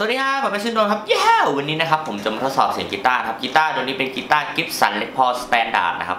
สวัสดีครับผมเป็นซินโดรมครับเย้ วันนี้นะครับผมจะมาทดสอบเสียงกีตาร์ครับ กีตาร์ตัวนี้เป็นกีตาร์ Gibson Les Paul Standard นะครับ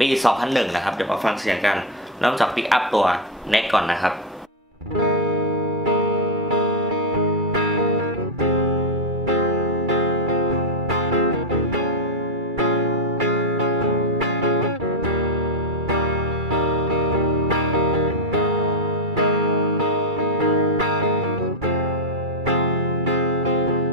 ปี 2001 นะครับ เดี๋ยวมาฟังเสียงกัน เริ่มจากปิกอัพตัว neck ก่อนนะครับ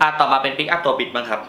อะต่อมาเป็นปิกอัพตัวบิดบ้างครับ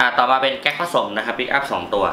อะต่อมาเป็นแก๊กผสมนะครับปิกอัพสองตัว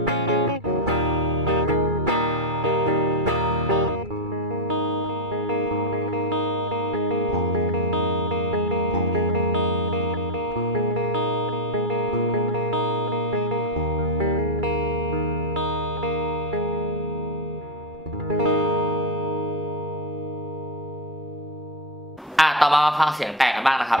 ฟังเสียงแตกกันบ้างนะครับ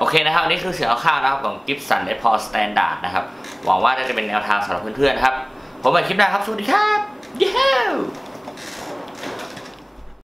โอเคนะครับนี่คือเสียงคร่าวนะครับของ Gibson Les Paul Standard นะครับ หวังว่าจะเป็นแนวทางสำหรับเพื่อนๆครับ ผมไปคลิปหน้าครับ สวัสดีครับ เย้